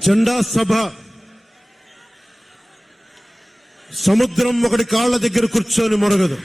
జెండా సభ. సముద్రం ఒకటి కాళ్ళ దగ్గర కూర్చొని మొరగదు.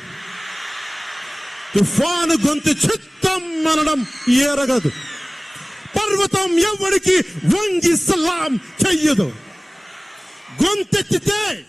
తుఫాను గొంతు చిత్తం మనడం ఎరగదు పర్వతం ఎవరికి వంగి సలాం చెయ్యదు. గొంతెత్తితే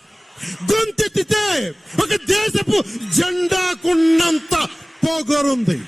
గొంతెత్తితే ఒక దేశపు జెండాకున్నంత పొగరుంది.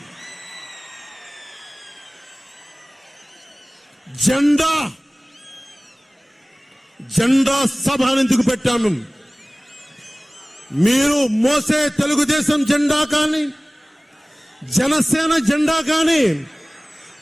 జెండా జెండా సభను ఎందుకు పెట్టాను? మీరు మోసే తెలుగుదేశం జెండా కానీ జనసేన జెండా కానీ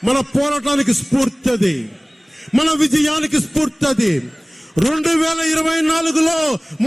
మన పోరాటానికి స్ఫూర్తి అది మన విజయానికి స్ఫూర్తి అది రెండు వేల ఇరవై నాలుగులో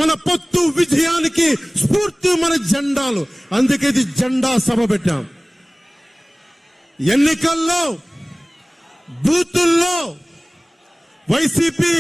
మన పొత్తు విజయానికి స్ఫూర్తి మన జెండాలు. అందుకే ఇది జెండా సభ పెట్టాం. ఎన్నికల్లో బూతుల్లో వైసీపీ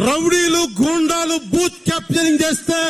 రౌడీలు గూండాలు బూత్ క్యాప్చరింగ్ చేస్తే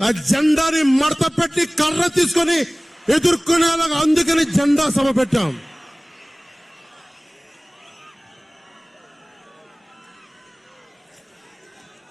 ఆ జెండాని మడత పెట్టి కర్ర తీసుకొని ఎదుర్కొనేలాగా అందుకని జెండా సభ పెట్టాం.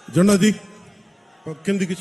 జెండాది కిందికి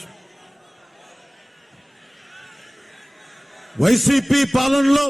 వైసీపీ పాలనలో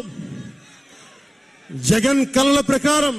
జగన్ కళ్ళ ప్రకారం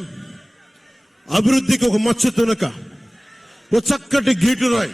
అభివృద్ధికి ఒక మచ్చు తునక ఓ చక్కటి గీటురాయి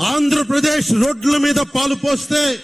ఆంధ్రప్రదేశ్ రోడ్ల మీద పాలు పోస్తే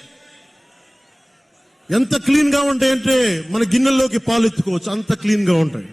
ఎంత క్లీన్గా ఉంటాయంటే మన గిన్నెల్లోకి పాలు ఎత్తుకోవచ్చు. అంత క్లీన్గా ఉంటాయి.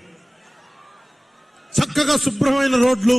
చక్కగా శుభ్రమైన రోడ్లు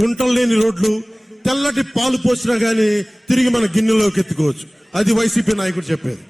గుంటలు లేని రోడ్లు తెల్లటి పాలు పోసినా కానీ తిరిగి మన గిన్నెలోకి ఎత్తుకోవచ్చు. అది వైసీపీ నాయకుడు చెప్పేది.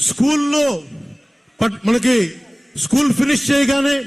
స్కూల్లో పట్- మనకి స్కూల్ ఫినిష్ చేయగానే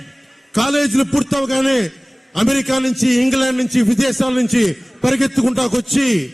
కాలేజీలు పూర్తవగానే అమెరికా నుంచి ఇంగ్లాండ్ నుంచి విదేశాల నుంచి పరిగెత్తుకుంటాకొచ్చి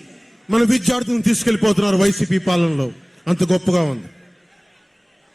మన విద్యార్థులను తీసుకెళ్ళిపోతున్నారు వైసీపీ పాలనలో. అంత గొప్పగా ఉంది.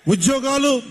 ఉద్యోగాలు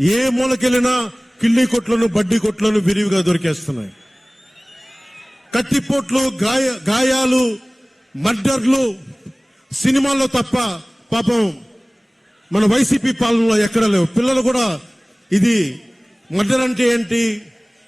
ఏ మూలకెళ్ళినా కిళ్ళి కొట్లను బడ్డీ కొట్లను విరివిగా దొరికేస్తున్నాయి. కత్తిపోట్లు గాయ గాయాలు మర్డర్లు సినిమాల్లో తప్ప పాపం మన వైసీపీ పాలనలో ఎక్కడ లేవు. పిల్లలు కూడా ఇది మర్డర్ అంటే ఏంటి?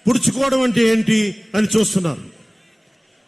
పుడుచుకోవడం అంటే ఏంటి అని చూస్తున్నారు.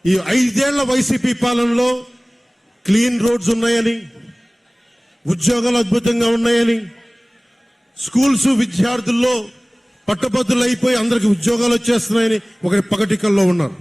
ఈ ఐదేళ్ళ వైసీపీ పాలనలో క్లీన్ రోడ్స్ ఉన్నాయని ఉద్యోగాలు అద్భుతంగా ఉన్నాయని స్కూల్స్ విద్యార్థుల్లో పట్టభద్రులు అయిపోయి అందరికి ఉద్యోగాలు వచ్చేస్తున్నాయని ఒకటి పగటికల్లో ఉన్నారు.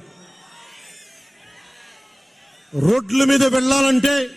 రోడ్ల మీద వెళ్ళాలంటే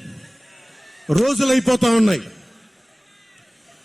రోజులు అయిపోతా ఉన్నాయి.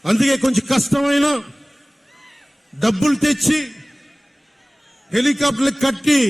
అందుకే కొంచెం కష్టమైన డబ్బులు తెచ్చి హెలికాప్టర్లు కట్టి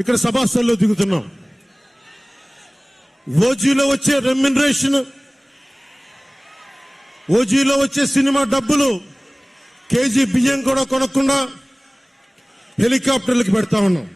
ఇక్కడ సభాస్థల్లో దిగుతున్నాం. ఓజీలో వచ్చే రెమ్యునరేషన్ ఓజీలో వచ్చే సినిమా డబ్బులు కేజీ బియ్యం కూడా కొనకుండా హెలికాప్టర్లకు పెడతా ఉన్నాం.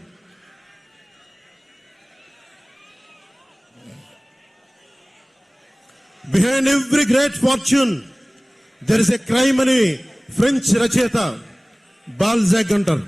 Behind every great fortune there is a crime అని ఫ్రెంచ్ రచయిత బాల్జాగ్ అంటారు.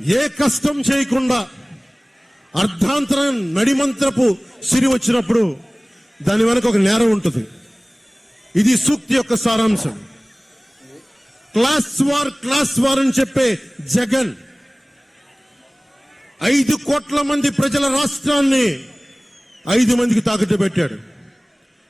ఏ కష్టం చేయకుండా అర్ధాంతరం నడిమంత్రపు సిరి వచ్చినప్పుడు దాని వెనక ఒక నేరం ఉంటుంది. ఇది సూక్తి యొక్క సారాంశం. క్లాస్ వార్ క్లాస్ వార్ అని చెప్పే జగన్ ఐదు కోట్ల మంది ప్రజల రాష్ట్రాన్ని ఐదు మందికి తాకట్టు పెట్టాడు.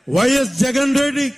Y S Jagan Reddy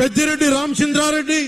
Peddireddy Ramachandra Reddy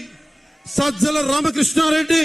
Sajjala Ramakrishna Reddy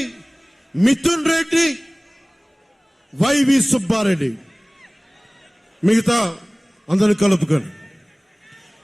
Mithun Reddy Y V Subba Reddy. మిగతా అందరిని కలుపుకొని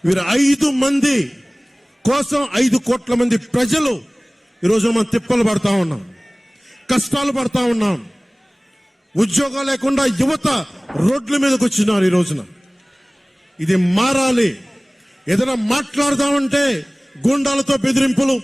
వీరు ఐదు మంది కోసం ఐదు కోట్ల మంది ప్రజలు ఈరోజు మనం తిప్పలు పడతా ఉన్నాం కష్టాలు పడతా ఉన్నాం. ఉద్యోగాలు లేకుండా యువత రోడ్ల మీదకి వచ్చినారు ఈ రోజున. ఇది మారాలి. ఏదైనా మాట్లాడదామంటే గుండాలతో బెదిరింపులు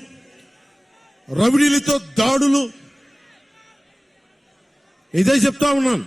రవిడీలతో దాడులు ఇదే చెప్తా ఉన్నాను.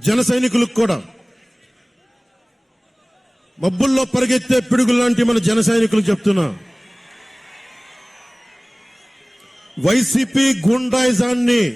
జన సైనికులకు కూడా. మబ్బుల్లో పరిగెత్తే పిడుగులు లాంటి మన జన సైనికులకు చెప్తున్నా. వైసీపీ గుండాయిజాన్ని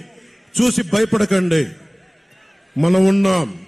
చూసి భయపడకండి. మనం ఉన్నాం.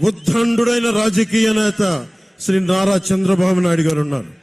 ఉద్దండుడైన రాజకీయ నేత శ్రీ నారా చంద్రబాబు నాయుడు గారు ఉన్నారు.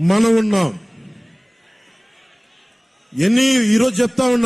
మనం ఉన్నాం. ఎన్ని ఈరోజు చెప్తా ఉన్నా